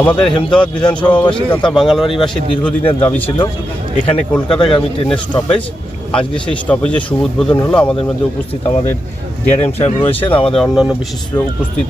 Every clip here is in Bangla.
আমাদের হেমদাবাদ বিধানসভাবাসী তথা বাঙালবাড়িবাসীর দীর্ঘদিনের দাবি ছিল এখানে কলকাতাগামী ট্রেনের স্টপেজ আজকে সেই স্টপেজে শুভ উদ্বোধন হলো। আমাদের মধ্যে উপস্থিত আমাদের ডিআরএম সাহেব রয়েছেন, আমাদের অন্যান্য বিশিষ্ট উপস্থিত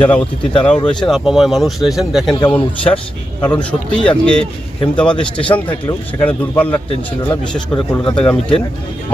যারা অতিথি তারাও রয়েছেন, আপাময় মানুষ রয়েছেন। দেখেন কেমন উচ্ছ্বাস। কারণ সত্যিই আজকে হেমদাবাদের স্টেশন থাকলেও সেখানে দূরপাল্লার ট্রেন ছিল না, বিশেষ করে কলকাতাগামী ট্রেন।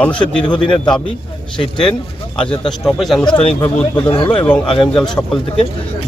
মানুষের দীর্ঘদিনের দাবি, সেই ট্রেন আজকে তার স্টপেজ আনুষ্ঠানিকভাবে উদ্বোধন হলো এবং আগামীকাল সকাল থেকে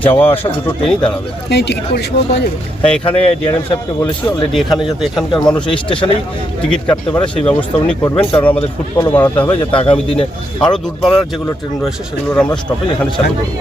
যাওয়া আসা দুটো ট্রেনই দাঁড়াবে। এই টিকিট পরিষেবা পাওয়া যাবে? হ্যাঁ এখানে ডিআরএম সাহেবকে বলেছি অলরেডি এখানে যাতে এখানকার মানুষ এই স্টেশনেই টিকিট কাটতে পারে সেই ব্যবস্থা উনি করবেন কারণ আমাদের ফুটবলও বাড়াতে হবে যাতে আগামী দিনে আরও দূরপাল্লার যেগুলো ট্রেন রয়েছে সেগুলোর আমরা স্টপেজ এখানে চালু করব।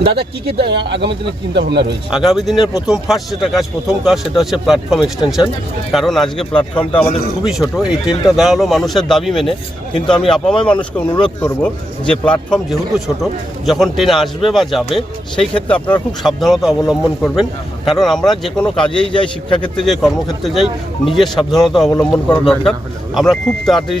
দাদা কি কি আগামী দিনে চিন্তা ভাবনা রয়েছে? আগামী দিনের প্রথম ফার্স্ট যেটা কাজ প্রথম কাজ সেটা হচ্ছে প্ল্যাটফর্ম এক্সটেনশন কারণ আজকে প্ল্যাটফর্মটা আমাদের খুবই ছোট এই ট্রেনটা দাঁড়াল মানুষের দাবি মেনে কিন্তু আমি আপামায় মানুষকে অনুরোধ করব যে প্ল্যাটফর্ম যেহেতু ছোট, যখন ট্রেন আসবে বা যাবে, সেই ক্ষেত্রে আপনারা খুব সাবধানতা অবলম্বন করবেন। কারণ আমরা যে কোনো কাজেই যাই, শিক্ষাক্ষেত্রে যাই, কর্মক্ষেত্রে যাই, নিজের সাবধানতা অবলম্বন করা দরকার। আমরা খুব তাড়াতাড়ি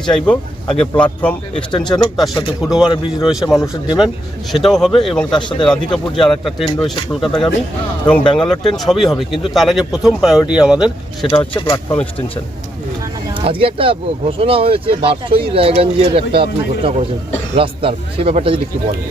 চাইব আগে প্ল্যাটফর্ম এক্সটেনশন হোক, তার সাথে ফুটওভার ব্রিজ রয়েছে, মানুষের ডিমান্ড সেটাও হবে এবং তার সাথে রাধিকাপুর যে আর একটা ট্রেন রয়েছে, কলকাতাগামী এবং ব্যাঙ্গালোর ট্রেন সবই হবে। কিন্তু তার আগে প্রথম প্রায়োরিটি আমাদের, সেটা হচ্ছে প্ল্যাটফর্ম এক্সটেনশন আজকে একটা ঘোষণা হয়েছে, বারসই রায়গঞ্জের একটা আপনি ঘোষণা করেছেন, রাস্তার, সেই ব্যাপারটা যদি একটু বলেন।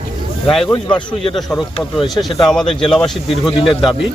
রায়গঞ্জ বাসুই যেটা সড়কপথ রয়েছে, সেটা আমাদের জেলাবাসীর দীর্ঘদিনের দাবি।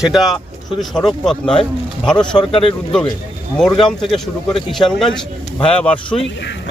সেটা শুধু সড়কপথ নয়, ভারত সরকারের উদ্যোগে মোরগাম থেকে শুরু করে কিষানগঞ্জ ভায়া বারসুই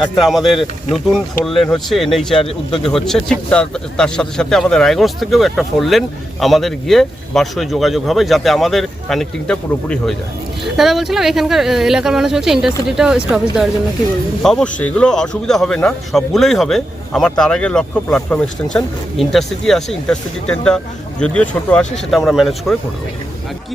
একটা আমাদের নতুন ফোর লেন হচ্ছে, এনএইচআর উদ্যোগে হচ্ছে। ঠিক তার তার সাথে সাথে আমাদের রায়গঞ্জ থেকেও একটা ফোর লেন আমাদের গিয়ে বারসুই যোগাযোগ হবে, যাতে আমাদের কানেক্টিংটা পুরোপুরি হয়ে যায়। দাদা বলছিলাম এখানকার এলাকার মানুষ বলছে ইন্টারসিটিটাও স্টপেজ দেওয়ার জন্য কি বলবেন? অবশ্যই এগুলো অসুবিধা হবে না সবগুলোই হবে। আমার তার আগে লক্ষ্য প্ল্যাটফর্ম এক্সটেনশন ইন্টারসিটি আসে ইন্টারসিটি ট্রেনটা যদিও ছোট আসে সেটা আমরা ম্যানেজ করে করব। আর কি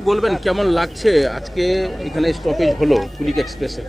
বলবেন কেমন লাগছে? আজকে এখানে স্টপেজ হলো কুলিক এক্সপ্রেসে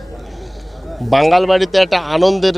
বাঙাল বাড়িতে একটা আনন্দের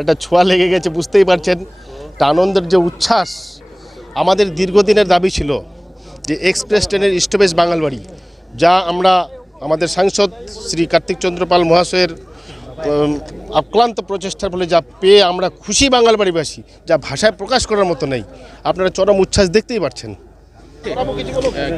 একটা ছোঁয়া লেগে গেছে বুঝতেই পারছেন? একটা আনন্দের যে উচ্ছ্বাস আমাদের দীর্ঘদিনের দাবি ছিল যে এক্সপ্রেস ট্রেনের স্টপেজ বাঙাল বাড়ি। যা আমরা আমাদের সাংসদ শ্রী কার্তিক চন্দ্র পাল মহাশয়ের উম, আক্রান্ত প্রচেষ্টার ফলে যা পেয়ে আমরা খুশি বাঙাল বাড়িবাসী যা ভাষায় প্রকাশ করার মতো নেই আপনারা চরম উচ্ছ্বাস দেখতেই পাচ্ছেন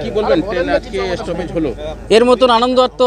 কি বলবেন? ট্রেন আজকে স্টপেজ হলো? এর মতন আনন্দ আর তো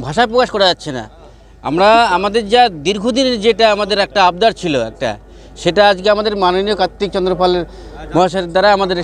ভাষায় প্রকাশ করা যাচ্ছে না। আমরা আমাদের যা দীর্ঘদিনের যেটা আমাদের একটা আবদার ছিল একটা সেটা আজকে আমাদের মাননীয় কার্তিক চন্দ্রপালের মহাশয়ের দ্বারা আমাদের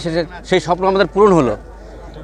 সেই স্বপ্ন আমাদের পূরণ হলো।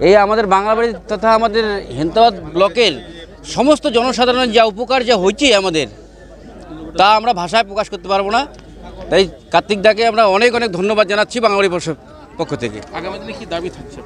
এই আমাদের বাংলাবাড়ি তথা আমাদের হেন্তাবাদ ব্লকের সমস্ত জনসাধারণের যা উপকার যা হয়েছে আমাদের তা আমরা ভাষায় প্রকাশ করতে পারব না। তাই কার্তিক দাকে আমরা অনেক অনেক ধন্যবাদ জানাচ্ছি বাঙালি পক্ষ- পক্ষ থেকে। আগামী দিনে কি দাবি থাকছে?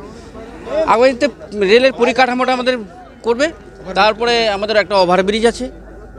আগামীতে রেলের পরিকাঠামোটা আমাদের করবে তারপরে আমাদের একটা ওভারব্রিজ আছে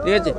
ঠিক আছে?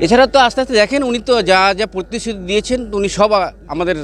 এছাড়া তো আস্তে আস্তে দেখেন উনি তো যা যা প্রতিশ্রুতি দিয়েছেন উনি সব আমাদের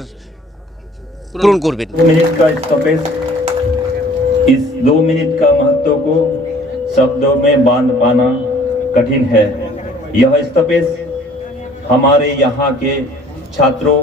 পূরণ করবেন। इस दो मिनट का महत्व को शब्दों में बाँध पाना कठिन है। यह स्टॉपेज हमारे यहाँ के छात्रों,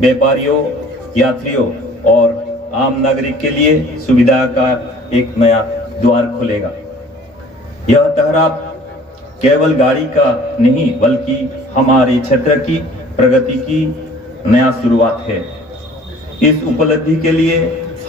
व्यापारियों, यात्रियों और आम नागरिक के लिए सुविधा का एक नया द्वार खोलेगा। यह ठहराव केवल गाड़ी का नहीं, बल्कि हमारे क्षेत्र की प्रगति की नया शुरुआत है। इस उपलब्धि के लिए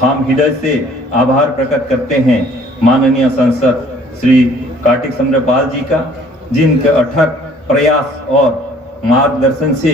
हम हृदय से आभार प्रकट करते हैं माननीय सांसद श्री कार्तिक चंद्रपाल जी का जिनके अथक प्रयास और मार्गदर्शन से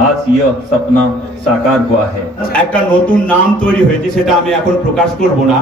आज यह सपना साकार हुआ है একটা নতুন নাম তৈরি হয়েছে সেটা আমি এখন প্রকাশ করব না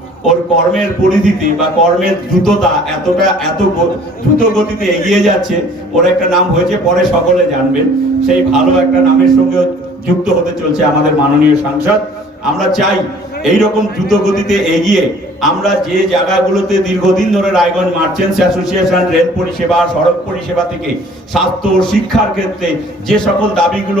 ওর কর্মের পরিধিতে বা কর্মের দ্রুততা এতটা এত গ- দ্রুত গতিতে এগিয়ে যাচ্ছে ওর একটা নাম হয়েছে পরে সকলে জানবেন সেই ভালো একটা নামের সঙ্গে যুক্ত হতে চলছে আমাদের মাননীয় সাংসদ আমরা চাই এই রকম দ্রুত গতিতে এগিয়ে আমরা যে জায়গাগুলোতে দীর্ঘদিন ধরে রায়গঞ্জ মার্চেন্টস অ্যাসোসিয়েশন, রেল পরিষেবা, সড়ক পরিষেবা থেকে স্বাস্থ্য ও শিক্ষার ক্ষেত্রে যে সকল দাবিগুলো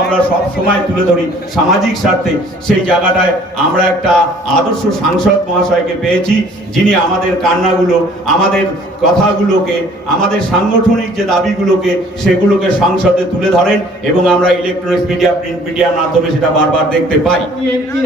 আমরা সব সময় তুলে ধরি সামাজিক স্বার্থে, সেই জায়গাটায় আমরা একটা আদর্শ সাংসদ মহাশয়কে পেয়েছি, যিনি আমাদের কান্নাগুলো, আমাদের কথাগুলোকে, আমাদের সাংগঠনিক যে দাবিগুলোকে, সেগুলোকে সংসদে তুলে ধরেন এবং আমরা ইলেকট্রনিক্স মিডিয়া, প্রিন্ট মিডিয়ার মাধ্যমে সেটা বারবার দেখতে পাই।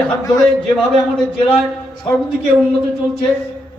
হাত ধরে যেভাবে আমাদের জেলায় সর্বদিকে উন্নত চলছে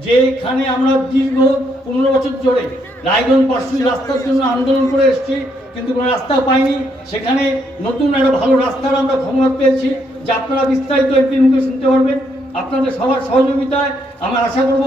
যে এখানে আমরা দীর্ঘ পনেরো বছর ধরে রায়গঞ্জ পার্শ্বী রাস্তার জন্য আন্দোলন করে এসেছি, কিন্তু কোনো রাস্তা পাইনি। সেখানে নতুন একটা ভালো রাস্তার আমরা ক্ষমতা পেয়েছি, যে আপনারা বিস্তারিত একটি মুখে শুনতে পারবেন। আপনাদের সবার সহযোগিতায় আমরা আশা করব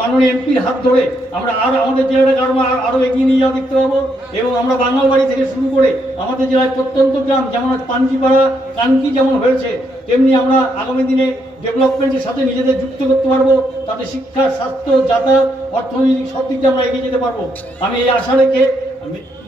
মাননীয় এমপির হাত ধরে আমরা আরও আমাদের জেলাটাকে আরও আরও এগিয়ে নিয়ে যাওয়া দেখতে পাবো এবং আমরা বাঙালবাড়ি থেকে শুরু করে আমাদের জেলায় প্রত্যন্ত গ্রাম যেমন পাঞ্জিপাড়া কানকি যেমন হয়েছে, তেমনি আমরা আগামী দিনে ডেভেলপমেন্টের সাথে নিজেদের যুক্ত করতে পারব, তাতে শিক্ষা, স্বাস্থ্য, যাতায়াত, অর্থনৈতিক সব দিক আমরা এগিয়ে যেতে পারব। আমি এই আশা রেখে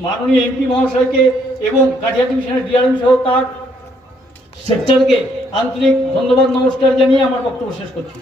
মাননীয় এমপি মহাশয়কে এবং কাঠিয়া ডিভিশনের ডিআরএম সহ তার সেক্টরকে আন্তরিক ধন্যবাদ, নমস্কার জানিয়ে আমার বক্তব্য শেষ করছি।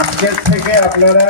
আজকের থেকে আপনারা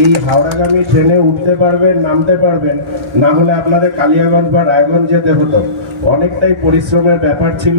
এই হাওড়াগামী ট্রেনে উঠতে পারবেন, নামতে পারবেন। না হলে আপনাদের কালিয়াগঞ্জ বা রায়গঞ্জ যেতে হতো। অনেকটাই পরিশ্রমের ব্যাপার ছিল।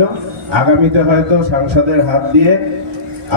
আগামীতে হয়তো সাংসদের হাত দিয়ে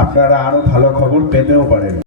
আপনারা আরও ভালো খবর পেতেও পারেন।